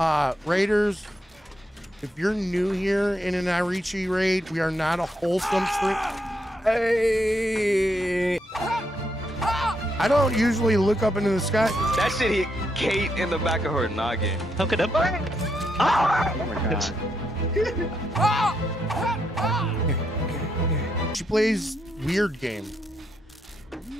Uh, Raiders, if you're new here in an Irichi raid, we are not a wholesome stream. Hey! I don't usually look up into the sky. That shit hit Kate in the back of her noggin. Hook it up. Oh my god. She plays weird game.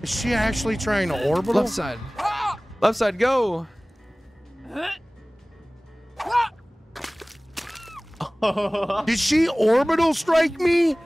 Is she actually trying to orbital? Left side. Left side, go! Did she orbital strike me?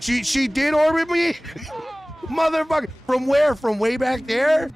She she did orbit me? Motherfucker. From where? From way back there?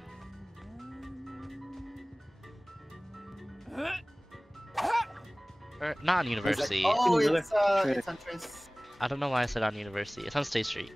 Or, not on University. Oh, it's uh, Try it's to- Huntress. I don't know why I said on University. It's on State Street.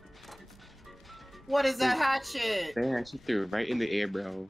What is that hatchet? Damn, she threw it right in the air, bro.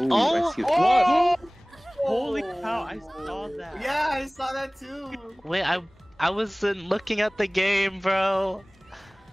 Ooh, Oh, I see oh! Holy oh, cow, I saw that. Yeah, I saw that too. Wait, I I wasn't looking at the game, bro.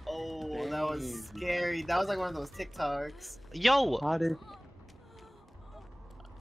Oh, that was scary. That was like one of those TikToks. Yo, How did...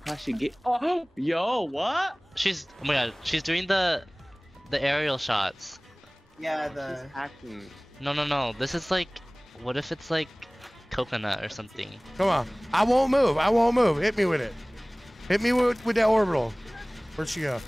How she get... Oh, yo, what? she's oh my god, she's doing the the aerial shots. Yeah, oh, She's the hacking. No, no, no. This is like, what if it's like coconut or something? Come on. I won't move. I won't move. Hit me with it. Hit me with, with that orbital. Where'd she go?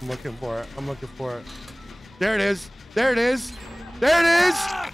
I'm looking for it. I'm looking for it. There it is. There it is. There it is.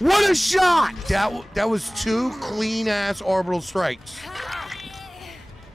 What a shot! That that was two clean ass orbital strikes.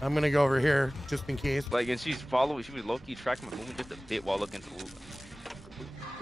I'm gonna go over here just in case. Like, and she's following, she was low key tracking my movement just a bit while looking to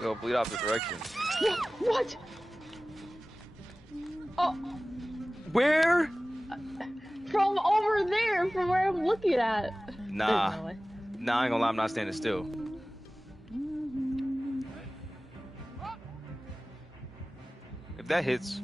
go bleed off the direction. What? Oh, Where? Uh, from over there, from where I'm looking at. Nah, no nah, I ain't gonna lie, I'm not standing still. If that hits.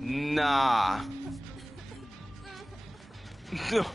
Nah.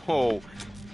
No.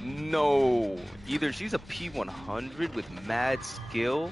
No. Either she's a P100 with mad skill,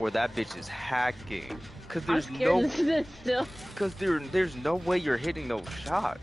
or that bitch is hacking. Cause I'm there's no, still. cause there, there's no way you're hitting those shots.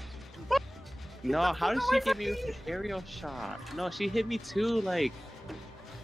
No, how did she give you with the aerial shot? No, she hit me too, like,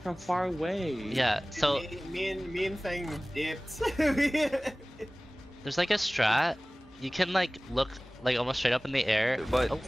from far away. Yeah. So me, me and me and Fang dipped. there's like a strat. You can like look like almost straight up in the air. But Oh.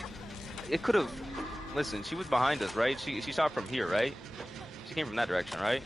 it could have. Listen, she was behind us, right? She she shot from here, right? She came from that direction, right?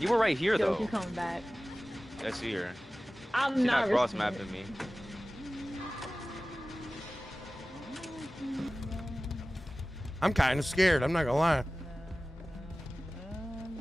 You were right here, Yo, though. she's coming back. I see her. I'm She's not not cross mapping me. I'm kind of scared. I'm not gonna lie.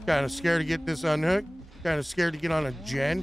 Kind of scared to get this unhooked. Kind of scared to get on a gen.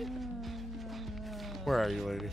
Where are you, lady?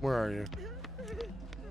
Where are you?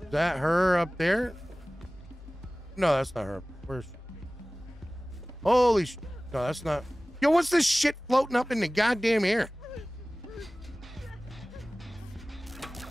Is that her up there? No, that's not her. Where's? Holy sh! No, that's not. Yo, what's this shit floating up in the goddamn air?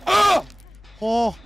Oh! Oh!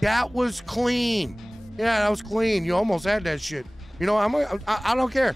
That was clean. Yeah, that was clean. You almost had that shit. You know, I'm. I, I don't care.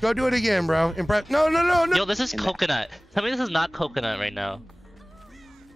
Go do it again, bro. Impress. No, no, no, no. Yo, this is And that- coconut. Tell me this is not coconut right now.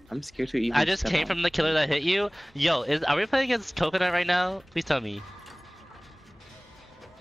I'm scared to even I just came out. from the killer that hit you. Yo, is are we playing against coconut right now? Please tell me.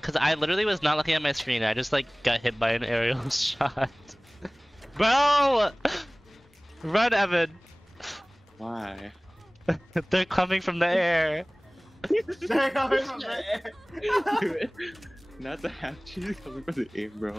Cause I literally was not looking at my screen. I just like got hit by an aerial shot. Bro, run, Evan. Why? They're coming from the air. They're coming from the air. Not the half cheese coming from the air, bro.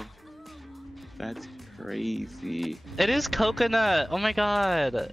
That's crazy. It is coconut. Oh my god.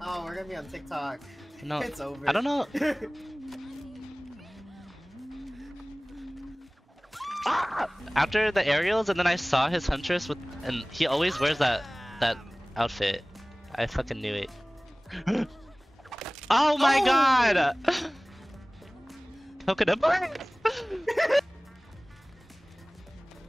Oh, we're gonna be on TikTok. No, It's over. I don't know. Ah! After the aerials, and then I saw his huntress with, and he always wears that that outfit. I fucking knew it. oh my Oh! god! Coconut bars.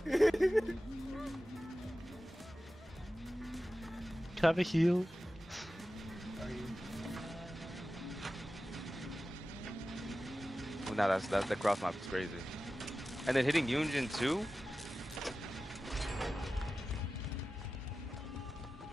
Can I have a heal? Well, nah, that's that's the cross map is crazy and then hitting Yunjin too?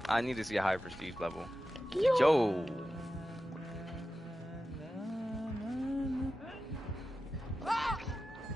I need to see a high prestige level. Yo! Yo.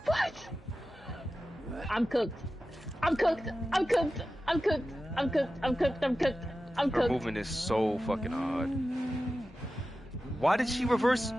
What? I'm cooked. I'm cooked. I'm cooked. I'm cooked. I'm cooked. I'm cooked. I'm cooked. I'm cooked. Her movement is so fucking odd. Why did she reverse?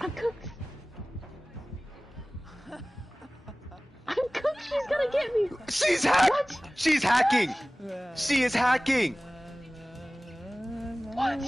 I'm cooked. She's gonna get me. She's hack. What? She's hacking. She is hacking. What?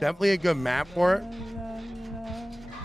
Definitely a good map for it.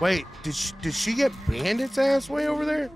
Wait, did she, did she get bandits ass way over there?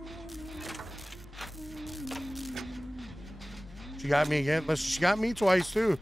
She got me again. Listen, She got me twice too.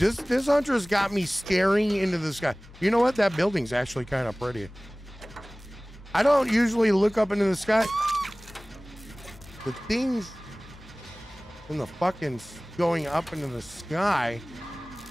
She- This hunter's got me staring into the sky. You know what? That building's actually kind of pretty. I don't usually look up into the sky. The things in the fucking going up into the sky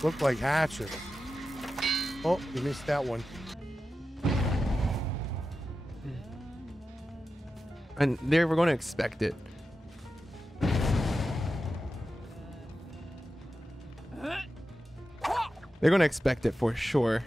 look like hatchets. Oh, you missed that one. And there, we're going to expect it. They're going to expect it for sure.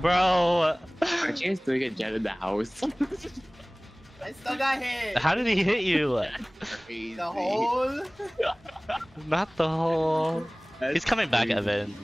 Bro, Our chance doing a jet in the house. I still got hit. how did he hit you? The hole. Not the whole. That's He's coming back, crazy. Evan.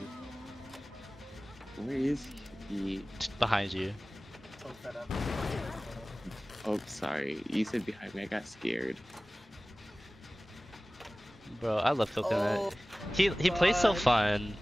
Where is he? Behind you. So fed up. Oh, sorry. You said behind me. I got scared. Bro, I love Coconut. Oh, he he plays so God. fun.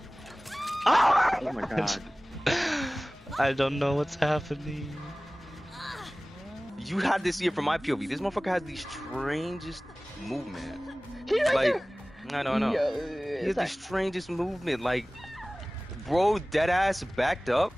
Ah! Oh my god. I don't know what's happening. You had to see it from my POV. This motherfucker has the strangest movement. She's right Like, there. I don't know. Yo, uh, He has the strangest movement. Like, bro, dead ass backed up,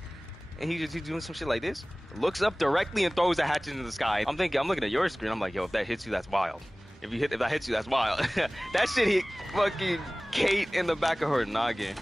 and he just he's doing some shit like this. Looks up directly and throws a hatchet into the sky. I'm thinking, I'm looking at your screen. I'm like, yo, if that hits you, that's wild. If you hit, if that hits you, that's wild. that shit hit fucking Kate in the back of her noggin.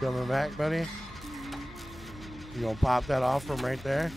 Coming back, buddy. You gonna pop that off from right there?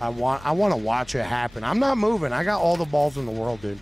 I want I want to watch it happen. I'm not moving. I got all the balls in the world, dude.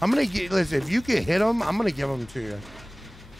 I'm gonna get listen. If you can hit them, I'm gonna give them to you.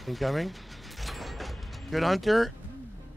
Incoming. Good hunter.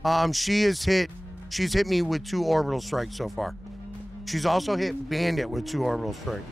Um, she has hit. She's hit me with two orbital strikes so far. She's also hit Bandit with two orbital strikes.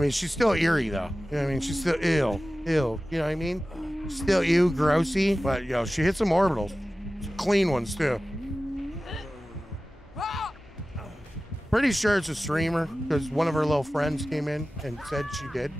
Mean, she's still eerie though. You know what I mean? She's still ill, ill. You know what I mean? Still ew, grossy, but yo, she hit some orbitals, clean ones too. Pretty sure it's a streamer because one of her little friends came in and said she did.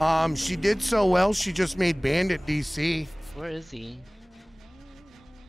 Um, she did so well. She just made Bandit DC. Where is he?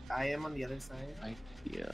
I am on the other side. I, yeah.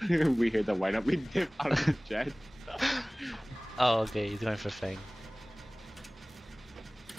we hear the why don't we dip out of the jet? Oh, okay, he's going for Fang.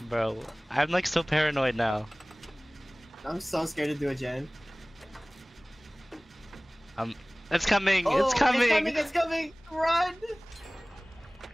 Bro, I'm like so paranoid now. I'm so scared to do a gen. Um, it's coming! Oh, it's coming! It's coming! It's coming! Run!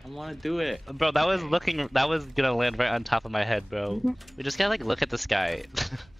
I want to do it. Bro, that was looking. That was gonna land right on top of my head, bro. Mm-hmm. We just gotta like look at the sky.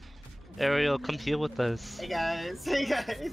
Ariel, come here with us. Hey guys! Hey guys!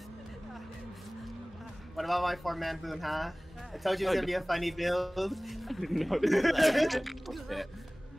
What about my four man boon, huh? I told you it was gonna be a funny build. no, this is Evan.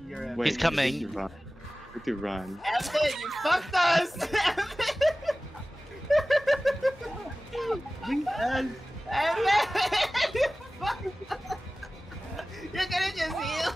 You're a Wait, He's coming. we have to run. We run. Evan, you fucked us! Evan! Evan! You fucked us! You're gonna just heal!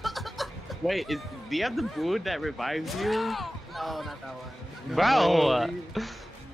Wait, is, do you have the boon that revives you? No, not that one. Bro!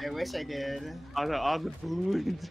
I wish I did. All the, all the boons.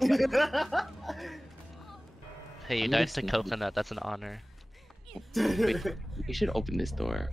Hey, you I'm died to coconut. That's an honor. Wait, you should open this door.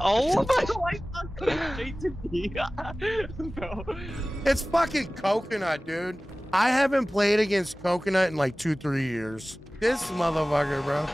Oh Straight to me. It's fucking coconut, dude. I haven't played against coconut in like two, three years. This motherfucker, bro.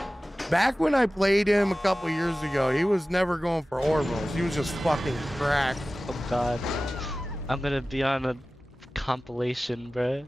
Back when I played him a couple years ago, he was never going for orbitals. He was just fucking cracked. Oh god. I'm gonna be on a compilation, bruh.